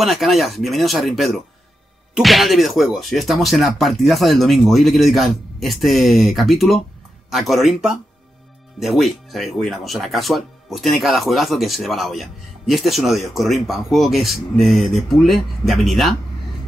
buenas canallas, bienvenidos a Rin Pedro, tu canal de videojuegos. Y hoy estamos en la partidaza del domingo. Hoy le quiero dedicar este capítulo a Colorimpa de Wii. Sabéis, Wii, una consola casual, pues tiene cada juegazo que se le va la olla. Y este es uno de ellos, Colorimpa, un juego que es de, de puzzle, de habilidad,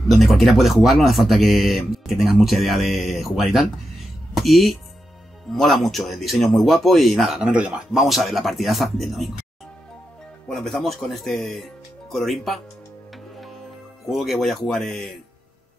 donde cualquiera puede jugarlo, no hace falta que, que tengas mucha idea de jugar y tal. Y mola mucho, el diseño es muy guapo y nada, no me enrollo más. Vamos a ver la partidaza del domingo. Bueno, empezamos con este Colorimpa. Juego que voy a jugar, eh,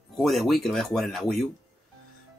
juego de Wii, que lo voy a jugar en la Wii U.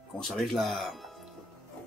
Como sabéis, la,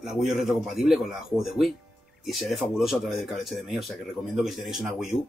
la Wii U es retrocompatible con la juego de Wii. Y se ve fabuloso a través del cable HDMI, o sea que recomiendo que si tenéis una Wii U,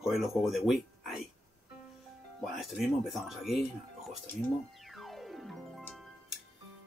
juguéis los juegos de Wii ahí. Bueno, este mismo, empezamos aquí, este mismo.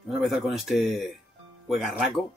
Vamos a empezar con este juegarraco,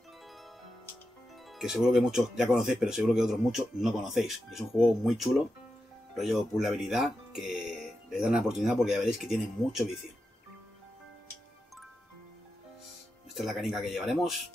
que seguro que muchos ya conocéis, pero seguro que otros muchos no conocéis. Es un juego muy chulo, rollo habilidad que le da una oportunidad porque ya veréis que tiene mucho vicio. Esta es la canica que llevaremos.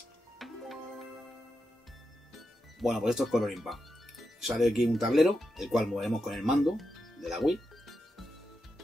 Bueno, pues esto es color impa. Sale aquí un tablero, el cual moveremos con el mando de la Wii.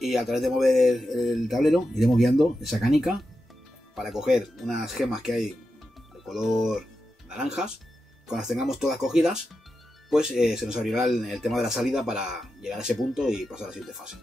Y a través de mover el tablero iremos guiando esa canica para coger unas gemas que hay de color naranjas. Cuando las tengamos todas cogidas, pues eh, se nos abrirá el, el, tema de la salida para llegar a ese punto y pasar a la siguiente fase.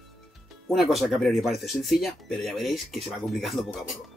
Una cosa que a priori parece sencilla, pero ya veréis que se va complicando poco a poco.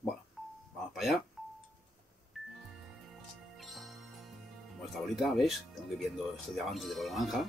Bueno, vamos para allá. Como esta bolita, ¿veis? Tengo que ir viendo estos diamantes de color naranja.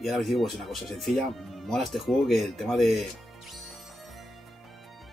Y ahora digo pues una cosa sencilla. Mola este juego que el tema de,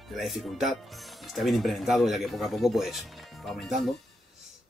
de la dificultad está bien implementado, ya que poco a poco pues va aumentando.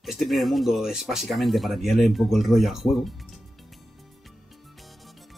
Este primer mundo es básicamente para pillarle un poco el rollo al juego.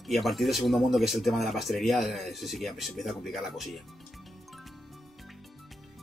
Y a partir del segundo mundo, que es el tema de la pastelería, ese sí que se empieza a complicar la cosilla.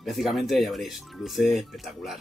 Básicamente, ya veréis, luce espectacular.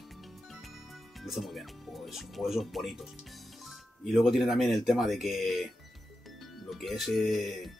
Luce muy bien. Pues, esos bonitos. Y luego tiene también el tema de que lo que es eh,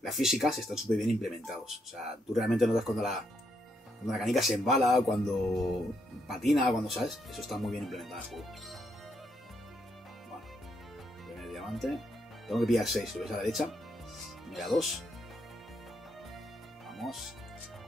las físicas están súper bien implementados. O sea, tú realmente notas cuando la, cuando la canica se embala, cuando patina, cuando sabes. Eso está muy bien implementado en el juego. Bueno, primer diamante. Tengo que pillar 6, lo ves a la derecha. Mira 2. Vamos.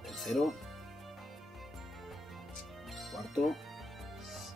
Tercero. Cuarto.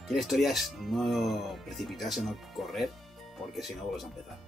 Aquí la historia es no precipitarse, no correr, porque si no vuelves a empezar.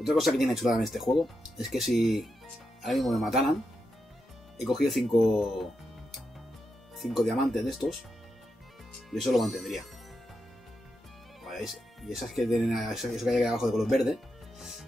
Otra cosa que tiene chulada en este juego es que si ahora mismo me mataran, he cogido 5 5 diamantes de estos y eso lo mantendría. Vale, y esas que tienen eso que hay aquí abajo de color verde,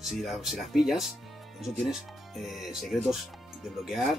si, la, si las pillas, con eso tienes eh, secretos de bloquear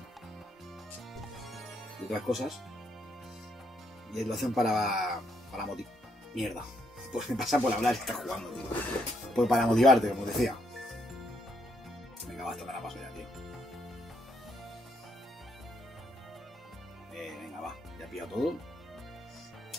y otras cosas. Y lo hacen para, para motivar. Mierda. Pues me pasa por hablar y estar jugando. Pues para motivarte, como decía. Venga, basta, me la paso ya, tío. Eh, venga, va. Ya he pillado todo.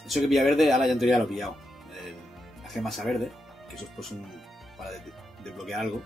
Eso que pilla verde, ahora ya en teoría lo he pillado. El, la gema esa verde, que eso es pues un. para desbloquear algo.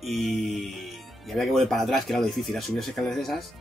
Y, había que volver para atrás, que era lo difícil, era subir las escaleras esas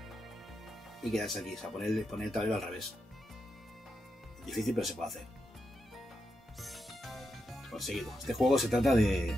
y quedarse aquí, o sea, poner, poner el tablero al revés. Difícil, pero se puede hacer. Conseguido. Este juego se trata de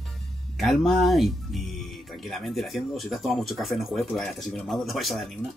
calma y, tranquilamente ir haciendo. Si te has tomado mucho café, no juegues, porque ya estás inflamado, no vais a dar ni una.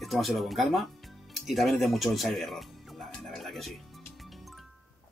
Es con calma. Y también es de mucho ensayo y error. La, la verdad que sí.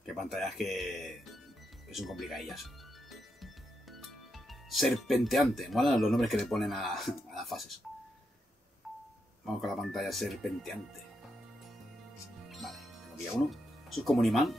Que pantallas que, que son complicadillas. Serpenteante. Molan los nombres que le ponen a, las fases. Vamos con la pantalla serpenteante. Vale, tengo aquí uno. Eso es como un imán.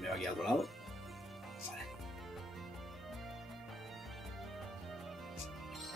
Me va aquí al otro lado. Vale.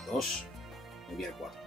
Dos. Me voy al cuatro.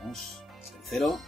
Vamos. Tercero.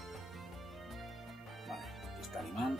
Vale, aquí está el imán.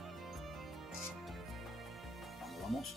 Vamos, vamos.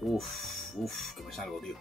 Uf, uf, que me salgo, tío.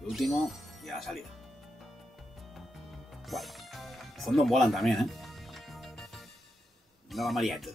El último y a la salida. Vale. El fondo molan también, ¿eh? Nueva Mariette.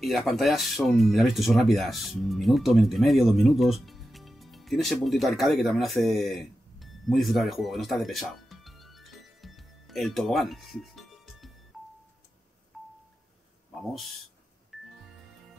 Y las pantallas son, ya visto, son rápidas. Un minuto, minuto y medio, dos minutos. Tiene ese puntito arcade que también hace muy disfrutable el juego, que no está de pesado. El tobogán. Vamos.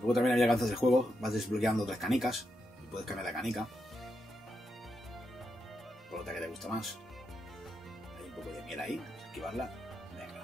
Luego también había avances de juego. Vas desbloqueando otras canicas. Y puedes cambiar la canica. Por otra que te gusta más. Hay un poco de miel ahí. Esquivarla. Venga.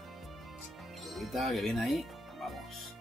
Curvita que viene ahí. Vamos.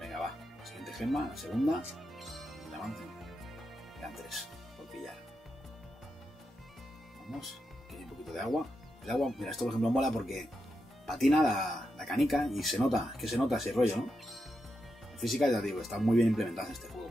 Venga, va. Siguiente gema, la segunda. El avance. Quedan tres por pillar. Vamos. Aquí hay un poquito de agua. El agua, mira, esto por ejemplo mola porque patina la, la canica y se nota, que se nota ese rollo, ¿no? En física, ya digo, está muy bien implementada en este juego.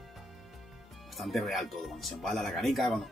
Bastante real todo, cuando se embala la canica, cuando...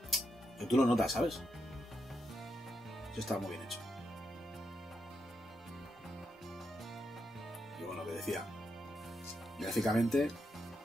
Que tú lo notas, ¿sabes? Eso está muy bien hecho. Y bueno, lo que decía, gráficamente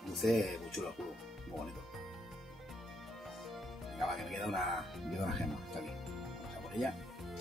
luce muy chulo el juego, muy bonito. Venga, va, que me queda una, me queda una gema, está aquí. Vamos a por ella.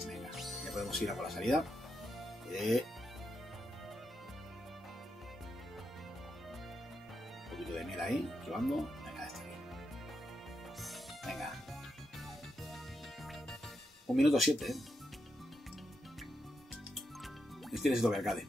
Venga, ya podemos ir a por la salida. Eh. Un poquito de miel ahí, llevando. Venga, está aquí. Venga. Un minuto siete, ¿eh? Este necesito que arcade.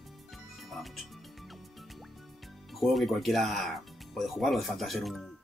Me mola mucho. Un juego que cualquiera puede jugar, no hace falta ser un,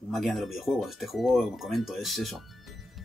máquina de los videojuegos. Este juego, como comento, es eso.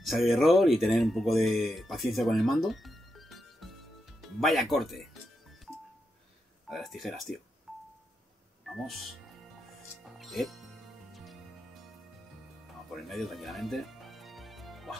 Saber error y tener un poco de paciencia con el mando. Vaya corte. A ver las tijeras, tío. Vamos. Eh. Vamos por el medio tranquilamente. Buah.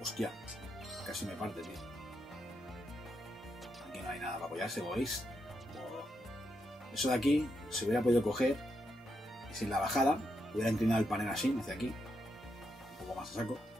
Hostia. Casi me parte, tío. Aquí no hay nada para apoyarse, ¿veis? Eso de aquí se hubiera podido coger sin la bajada hubiera inclinado el panel así, hacia aquí. Un poco más a saco.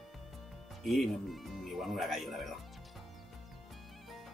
Y igual no hubiera caído, la verdad.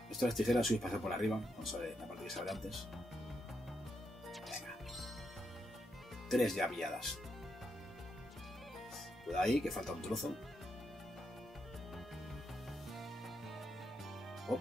Esto de las tijeras subís pasar por arriba, vamos a ver la parte que se abre antes. Venga. Tres ya pilladas. Cuidado ahí, que falta un trozo. Oh.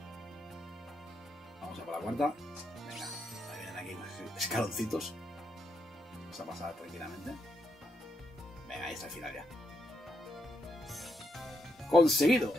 Vamos a por la cuarta. Venga, ahí vienen aquí unos escaloncitos. Vamos a pasar tranquilamente. Venga, ahí está el final ya. ¡Conseguido!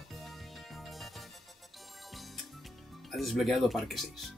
Has desbloqueado Parque 6.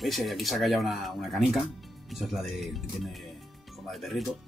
¿Veis? Eh, Aquí saca ya una, una canica. Esa es la de que tiene forma de perrito.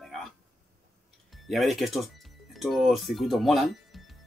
Venga, va. Ya veréis que estos, estos circuitos molan,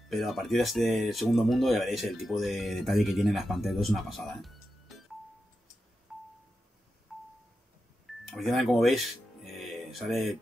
pero a partir de este segundo mundo ya veréis el tipo de detalle que tienen las pantallas. Es una pasada, ¿eh? Como veis, eh, sale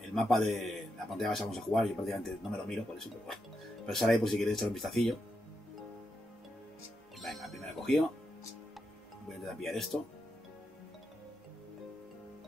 el mapa de la pantalla que vamos a jugar. Yo prácticamente no me lo miro, por eso, pero bueno. Pero sale ahí por si queréis echar un vistacillo. Venga, primero cogido. Voy a intentar pillar esto.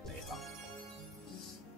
Ahí está.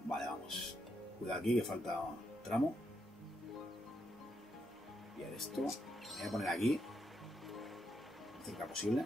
Vale, vamos. Cuidado aquí que falta tramo. Pillar esto. Voy a poner aquí. Lo cerca posible.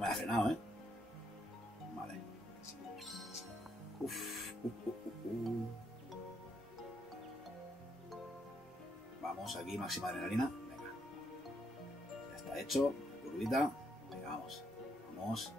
Me ha frenado, ¿eh? Vale. Uf. Vamos aquí, máxima adrenalina. Venga. Ya está hecho. Curvita. Venga, vamos. Vamos.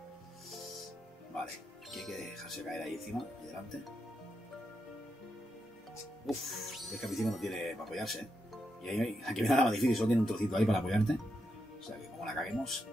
Vale. Aquí hay que dejarse caer ahí encima, ahí delante. Uf, es que no tiene para apoyarse, ¿eh? Y ahí, aquí viene la más difícil, solo tiene un trocito ahí para apoyarte. O sea que como la caguemos.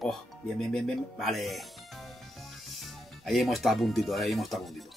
Oh, bien, bien, bien, bien. Vale. Ahí hemos estado a puntito, ahí hemos estado a puntito.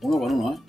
Uno con uno, ¿eh?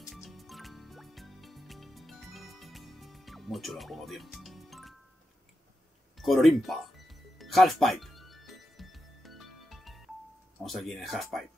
Muy chulo el juego, tío. Colorimpa. Halfpipe. Vamos aquí en el Halfpipe.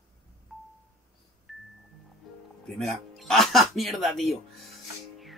Primera. ¡Ah, mierda, tío!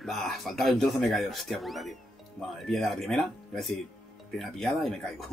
Va, faltaba un trozo, me cayó. Hostia puta, tío. Bueno, me pilla la primera. A decir, primera pillada y me caigo.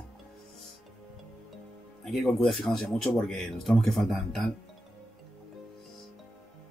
Hay que ir con cuidado fijándose mucho porque los tramos que faltan tal.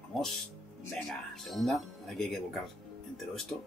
Vamos. Venga, segunda. Ahora que hay que volcar entero esto.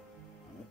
A ver.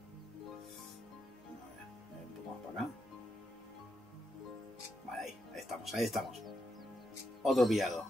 A ver, un poco más para acá. Vale, ahí, ahí estamos, ahí estamos. Otro pillado.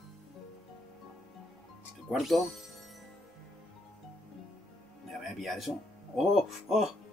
El cuarto. Me voy a pillar eso. ¡Oh! ¡Oh!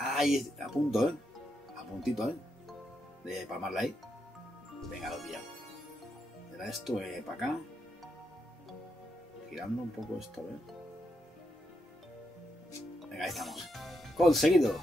Ahí, a punto, ¿eh? A puntito, ¿eh? De palmarla ahí. Venga, lo pillamos. Era esto, eh, para acá. Girando un poco esto, ¿eh? Venga, ahí estamos. Conseguido.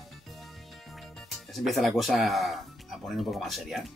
Ya se empieza la cosa a poner un poco más seria, ¿eh?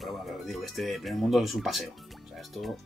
Pero bueno, pero digo, este primer mundo es un paseo. O sea, esto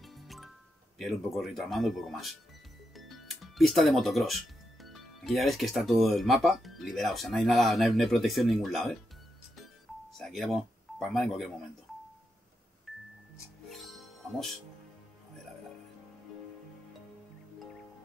pierde un poco el rito mando, un poco más. Pista de motocross. Aquí ya ves que está todo el mapa liberado. O sea, no hay nada, no hay, protección en ningún lado, ¿eh? O sea, aquí vamos a palmar en cualquier momento. Vamos. A ver, a ver, a ver.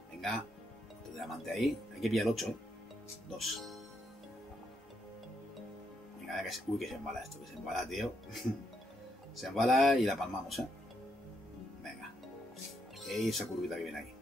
Venga. Otro diamante ahí. Hay que pillar 8, ¿eh? 2. Venga, que se... Uy, que se embala esto, que se embala, tío. Se embala y la palmamos, ¿eh? Venga. Y esa curvita que viene aquí.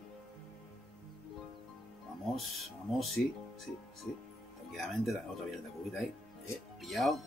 Vamos, sí, sí, sí. Tranquilamente, otra viene la curvita ahí. Eh, pillado.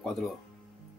Cuatro.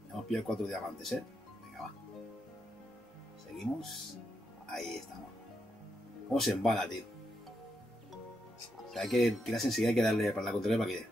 Hemos pillado cuatro diamantes, ¿eh? Venga, va. Seguimos. Ahí estamos. ¿Cómo se embala, tío? O sea, hay que tirarse enseguida, hay que darle para la contraria para que.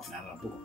Frenarla un poco.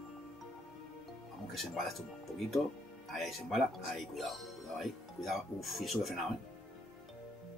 Vamos que se embala esto un poquito. Ahí, ahí se embala. Ahí, cuidado. Cuidado ahí. Cuidado. Uf, y eso que frenado, ¿eh?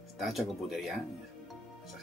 Está hecho con putería, ¿eh? Esa.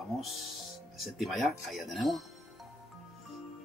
Vamos. La séptima ya. Ahí ya tenemos.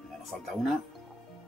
Venga, nos falta una.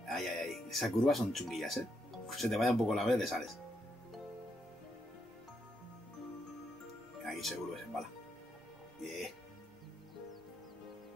Ahí, ahí, ahí. Esas curvas son chunguillas, ¿eh? Se te vaya un poco la vez, le sales. Aquí seguro que se embala. Yeah.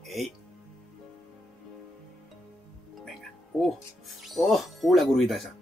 ¡Ey! Venga. ¡Uh! ¡Oh! ¡Uh! La curvita esa.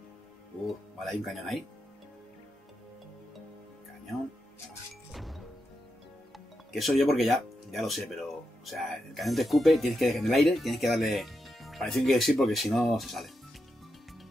¡Uh! Vale, hay un cañón ahí. Cañón. Que eso yo porque ya, ya lo sé, pero... O sea, el cañón te escupe, tienes que en el aire, tienes que darle... Parece que sí, porque si no se sale.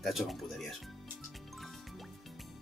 Te ha hecho con putería eso.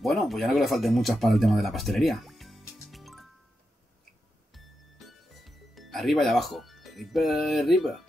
Bueno, pues ya no creo que le falten muchas para el tema de la pastelería. Arriba y abajo. Arriba, arriba.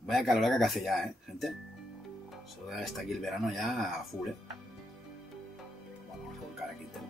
Vaya calor que hace ya, ¿eh, gente? Eso está aquí el verano ya a full, ¿eh? Bueno, vamos a volcar aquí entero.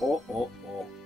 Oh, oh, oh.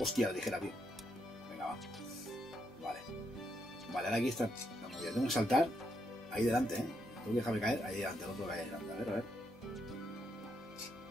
Hostia, la dijera, tío. Venga, va. Vale. Vale, ahora aquí está. Tengo que saltar ahí delante, ¿eh? Tengo que dejarme caer ahí delante, el otro caer delante. A ver, a ver.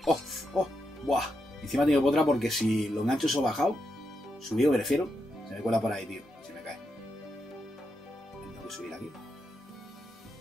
¡Oh! ¡Oh! ¡Buah! Encima tengo otra porque si lo engancho eso bajado, subido me refiero, se me cuela por ahí, tío. Se me cae. Tengo que subir aquí.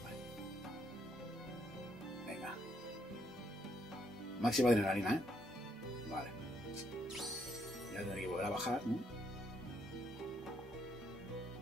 Vale. Venga. Máxima adrenalina, ¿eh? Que volver a bajar, ¿no?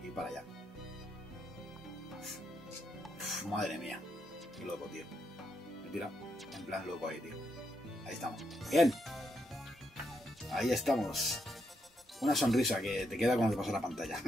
Y para allá. Madre mía. Qué loco, tío. Me tira en plan loco ahí, tío. Ahí estamos. Bien. Ahí estamos. Una sonrisa que te queda cuando te pasa la pantalla.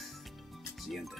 Siguiente.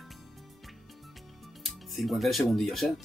53 segundillos, ¿eh?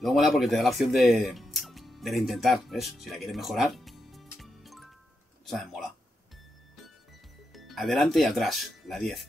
Luego mola porque te da la opción de, de intentar, ¿ves? Si la quieres mejorar. ¿Sabes? Mola. Adelante y atrás, la 10.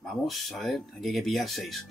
Vamos, a ver, aquí hay que pillar 6.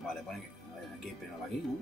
Vale, pone a ver, aquí primero aquí, ¿no?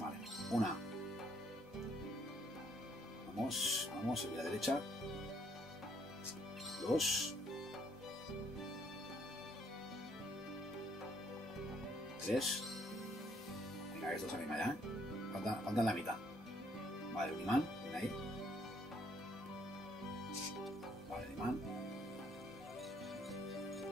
Vale, una. Vamos, vamos, a la derecha. Dos. Tres. Venga, que esto se anima ya. Falta, falta la mitad. Vale, un imán, ven ahí. Vale, el imán.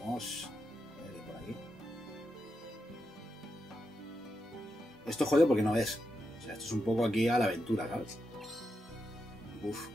Vamos. por aquí. Esto jode porque no ves. O sea, esto es un poco aquí a la aventura, ¿sabes? Uf.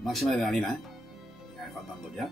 Máxima adrenalina, ¿eh? Ya me faltan dos ya,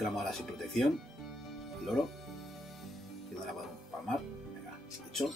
tramo ahora sin protección. El loro. Aquí donde la podemos palmar. Venga, hecho.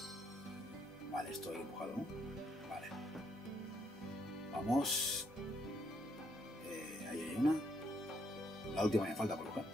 Vale, estoy empujado, ¿no? Vale. Vamos. Eh, ahí hay una. La última me falta por coger.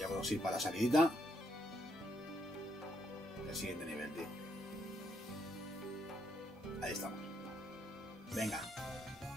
Ya podemos ir para la salidita. El siguiente nivel, tío. Ahí estamos. Venga.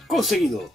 Conseguido.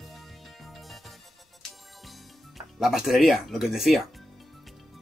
La pastelería, lo que os decía.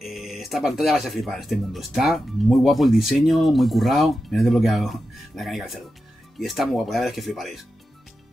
Eh, esta pantalla vas a flipar, este mundo. Está muy guapo el diseño, muy currado. Mirad que bloqueado la canica del cerdo. Y está muy guapo, ya veréis que fliparéis.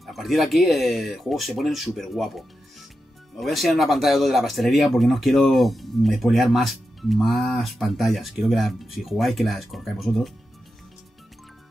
A partir de aquí, eh, el juego se pone súper guapo. Os voy a enseñar una pantalla de la pastelería porque no os quiero spoilear más, más pantallas. Quiero que la, si jugáis, que las colocáis vosotros.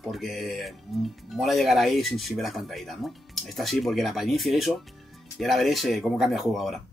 Porque mola llegar ahí sin, ver las pantallitas, ¿no? Esta sí, porque la apariencia y eso. Y ahora veréis eh, cómo cambia el juego ahora.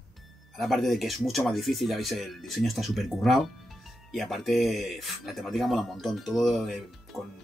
Aparte de que es mucho más difícil, ya veis, el diseño está súper currado. Y aparte, la temática mola un montón. Todo eh,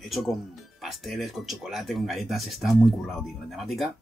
hecho con pasteles, con chocolate, con galletas. Está muy currado, tío. La temática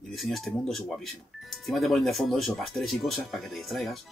y el diseño de este mundo es guapísimo. Encima te ponen de fondo eso, pasteles y cosas para que te distraigas.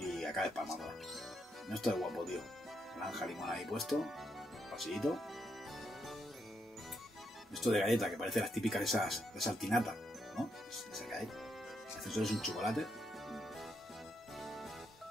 Y acabes palmándola. No esto es guapo, tío. Naranja limón ahí puesto. Pasillito. Esto de galleta, que parece las típicas de esas de saltinata, ¿no? Esa que hay. El ascensor es un chocolate.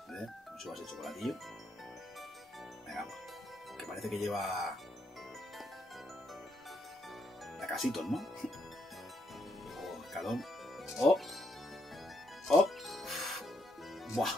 ¿Vale? No subas el chocolatillo. Venga, que parece que lleva la casitos, ¿no? o escalón. ¡Oh! ¡Oh! ¡Buah!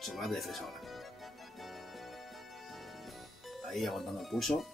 Chocolate de fresa ahora. Ahí aguantando el pulso.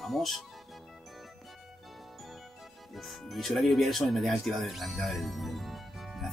Vamos. Uf, y si hubiera que vivir eso, me tenía el tirado de la mitad del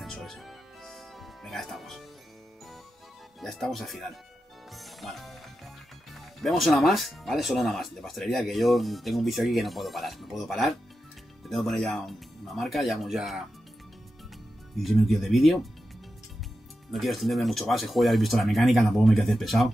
ascensor ese. Venga, ya estamos. Ya estamos al final. Bueno. Vemos una más, ¿vale? Solo una más de pastelería, que yo tengo un vicio aquí que no puedo parar. No puedo parar. tengo que poner ya una marca, llevamos ya 10 minutos de vídeo. No quiero extenderme mucho más, el juego ya habéis visto la mecánica, tampoco me quiero hacer pesado.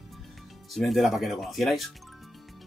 Simplemente era para que lo conocierais.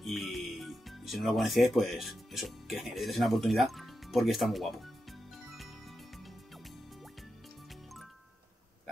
Y, y si no lo conocíais, pues eso, que le una oportunidad porque está muy guapo.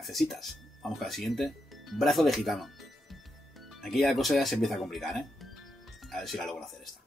Necesitas. Vamos con la siguiente. Brazo de gitano. Aquí ya la cosa ya se empieza a complicar, ¿eh? A ver si la logro hacer esta.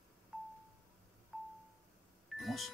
Vamos.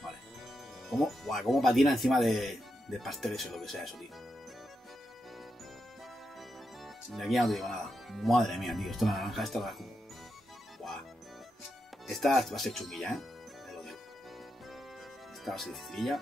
Vale. ¿Cómo, guau, cómo patina encima de, de pasteles o lo que sea eso, tío? De aquí ya no te digo nada. Madre mía, tío. Esto la naranja esta va como... Guau. Esta va a ser chunguilla, ¿eh? Esta va a ser dificililla.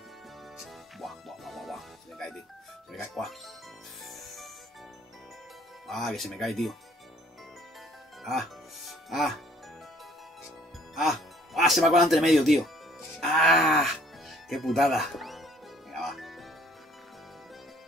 Buah, buah, buah, buah. Se cae, tío. Me cae. Buah. Ah, que se me cae, tío. Ah, ah. Ah, ah, se me ha colado entre medio, tío. Ah, qué putada. Venga, va.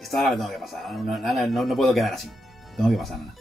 Esta ahora me tengo que pasar. No, no, no, no puedo quedar así. Tengo que pasar nada.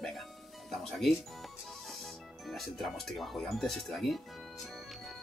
Venga, estamos aquí. Es el tramo este que bajo yo antes, este de aquí.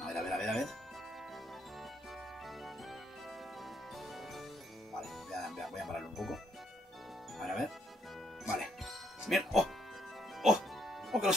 A ver, a ver, a ver, a ver.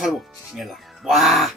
Salvo! Mierda. ¡Buah!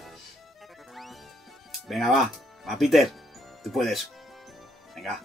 Venga, va. Va, Peter. Tú puedes. Venga.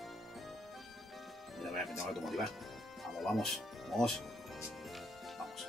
Mira, me tengo que automotivar. Vamos, vamos. Vamos. Vamos.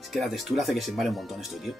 Es que la textura hace que se embale un montón esto, tío.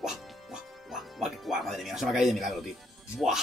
Buah, buah, buah, buah, madre mía, no se me ha caído de milagro, tío. Buah.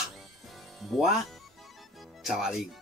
Buah chavalín.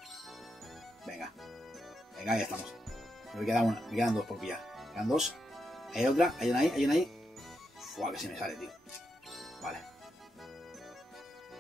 Venga. Venga, ya estamos. Me quedan, una, me quedan dos por pillar. Dos. Hay otra, hay una ahí, hay una ahí. Fua, que se me sale, tío. Vale.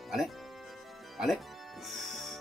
¿Vale? ¿Vale? Uf.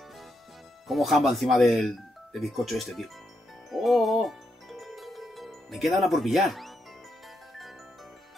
Como jamba encima del, bizcocho este, tío. ¡Oh! Me queda una por pillar.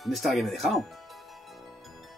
¿Dónde está la que me he dejado?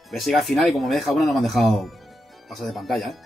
Voy a seguir al final y como me he dejado una no me han dejado pasar de pantalla, ¿eh?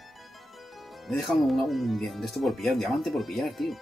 Me he dejado un, un, de esto por pillar, un diamante por pillar, tío.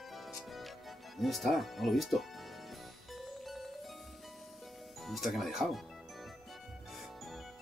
¿Dónde está? No lo he visto. ¿Dónde que me ha dejado?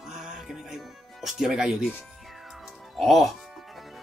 Ah, que me caigo. Hostia, me caigo, tío. ¡Oh!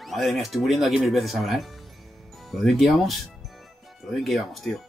Madre mía, estoy muriendo aquí mil veces ahora, ¿eh? ¿Pero bien que íbamos? ¿Pero bien que íbamos, tío?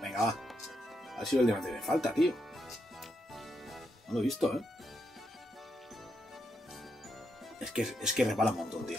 Venga, va. Ha sido el diamante que me falta, tío. No lo he visto, ¿eh? Es que, es que resbala un montón, tío.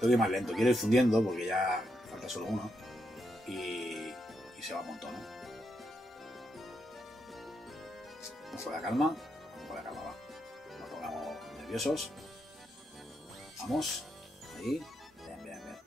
Tengo que ir más lento. Quiero ir fundiendo porque ya falta solo uno. Y, y se va un montón, ¿eh? Con la calma. Con la calma, va. No pongamos nerviosos. Vamos. Ahí. Bien, bien, bien.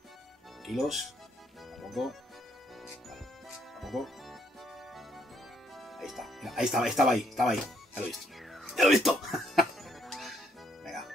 Tranquilos. A poco. Vale. A poco. Ahí está. Ahí estaba, estaba ahí, estaba ahí. Ya lo he visto. ¡Ya lo he visto! Venga.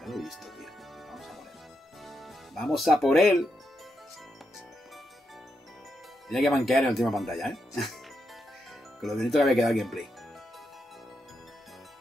Ya lo he visto, tío. Vamos a por él. Vamos a por él. Tiene que manquear en la última pantalla, ¿eh? Con lo bonito que había quedado el gameplay.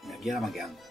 Y aquí ahora manqueando.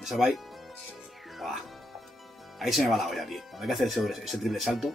Esa va ahí. Buah. Ahí se me va la olla, tío. Cuando hay que hacer ese, triple salto,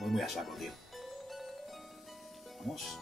voy muy a saco, tío. Vamos.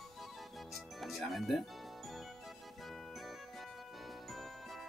Tranquilamente.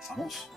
Vamos.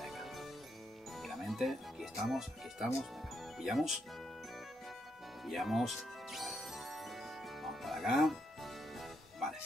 Venga. Tranquilamente. Aquí estamos, aquí estamos. Pillamos. Pillamos. Vale.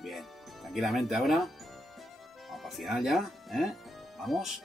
Bien. Tranquilamente ahora. Vamos para el final ya. ¿eh? Vamos.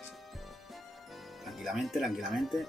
Tranquilamente, tranquilamente.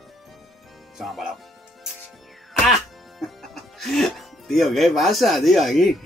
Se me han parado. ¡Ah! tío, ¿qué pasa, tío? Aquí.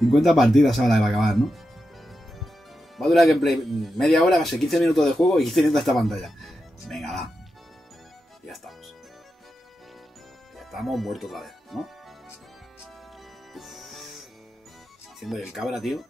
50 partidas ahora va a acabar, ¿no? Va a durar gameplay media hora, va a ser 15 minutos de juego y 15 minutos esta pantalla. Venga, va. Ya estamos. Ya estamos muertos otra vez, ¿no? Haciendo el cabra, tío.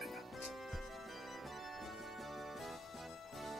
Venga.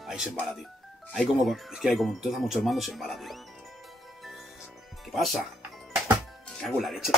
Ahí se embala, tío. Hay como. Es que hay como todos muchos mandos se embala, tío. ¿Qué pasa? Me cago en la leche.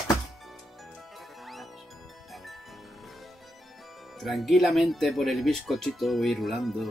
Tranquilamente por el bizcochito voy rulando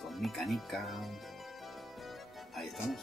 con mi canica. Ahí estamos.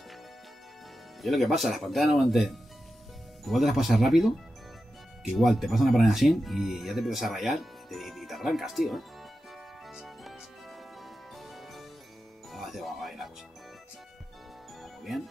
Yo lo que pasa, las pantallas normalmente igual te las pasas rápido, que igual te pasan a poner así y ya te empiezas a rayar y te, te arrancas, tío. ¿eh? Vamos a hacer vamos a ver la cosa. Muy bien.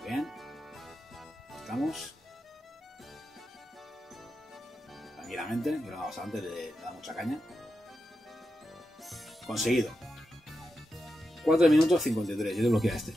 Muy bien. Estamos. Tranquilamente, que lo hago bastante, le, le da mucha caña. Conseguido. 4 minutos 53, yo te bloqueo a este.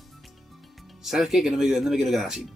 ¿Sabes qué? Que no me, no me quiero quedar así.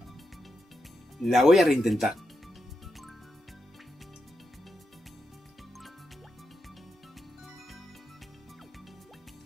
La voy a reintentar.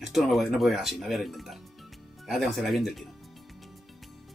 Esto no me puede, no puede quedar así, la voy a reintentar. Ahora tengo que hacerla bien del tiro.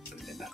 Reintentar.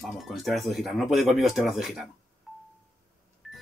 Vamos, con este brazo de gitano. No puede conmigo este brazo de gitano.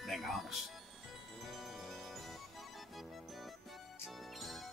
Venga, vamos.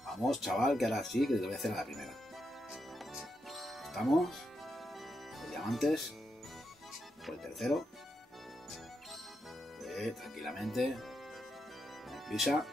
Vamos, chaval, que ahora sí, que te voy a hacer a la primera. Estamos. Los diamantes. Por el tercero. Eh, tranquilamente. Hay prisa.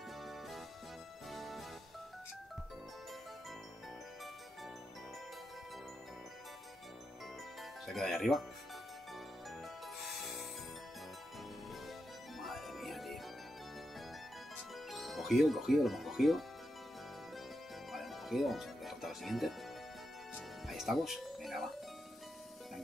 Se queda ahí arriba. Madre mía, tío. Cogido, cogido, lo hemos cogido. Vale, hemos cogido. Vamos a saltar al siguiente. Ahí estamos.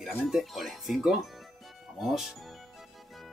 Tranquilamente. Ole, 5. Vamos.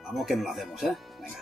Vamos que nos lo hacemos, ¿eh? Venga.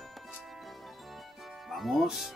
Vamos.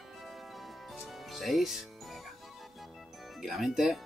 6. Venga. Tranquilamente.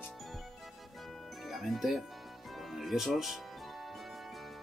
Tranquilamente. Los nerviosos.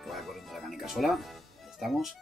Que vaya corriendo la canica sola. Ahí estamos.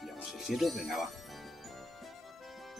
Llevamos el 7. Venga, va.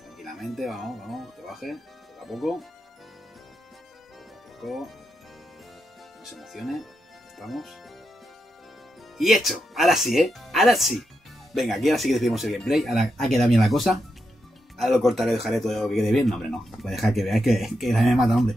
Tranquilamente. Vamos, vamos. Que baje. Poco a poco. Poco a poco. No se emocione. Estamos. Y hecho. Ahora sí, ¿eh? Ahora sí. Venga, aquí ahora sí que decidimos el gameplay. Ahora ha quedado bien la cosa. Ahora lo cortaré, dejaré todo que quede bien. No, hombre, no. Voy a dejar que veáis que, que la me mata, hombre.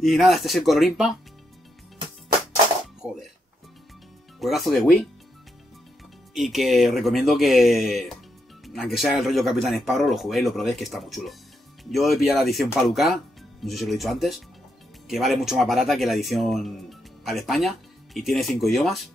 Y nada, este es el Colorimpa. Joder. Juegazo de Wii. Y que os recomiendo que, aunque sea el rollo Capitán Sparrow, lo juguéis, lo probéis, que está muy chulo. Yo he pillado la edición Paluca, no sé si lo he dicho antes, que vale mucho más barata que la edición al España y tiene cinco idiomas.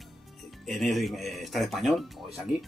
En el- eh, español, como veis aquí.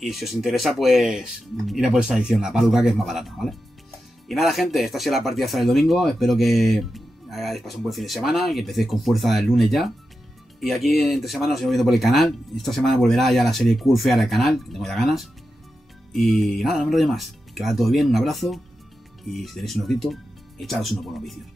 Y si os interesa, pues ir a por esta edición, la Paluca, que es más barata, ¿vale? Y nada, gente, esta ha sido la partida del domingo. Espero que hagáis pasar un buen fin de semana y empecéis con fuerza el lunes ya. Y aquí entre semanas os iremos viendo por el canal. Esta semana volverá ya la serie Cool Fear al canal, que tengo ya ganas. Y nada, no me enrollo más. Que vaya todo bien, un abrazo. Y si tenéis un ojito, echaros unos buenos vicios.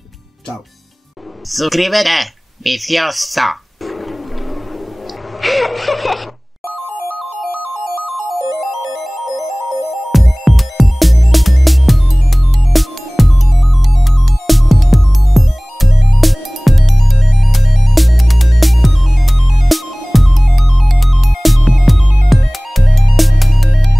Chao. Suscríbete, vicioso.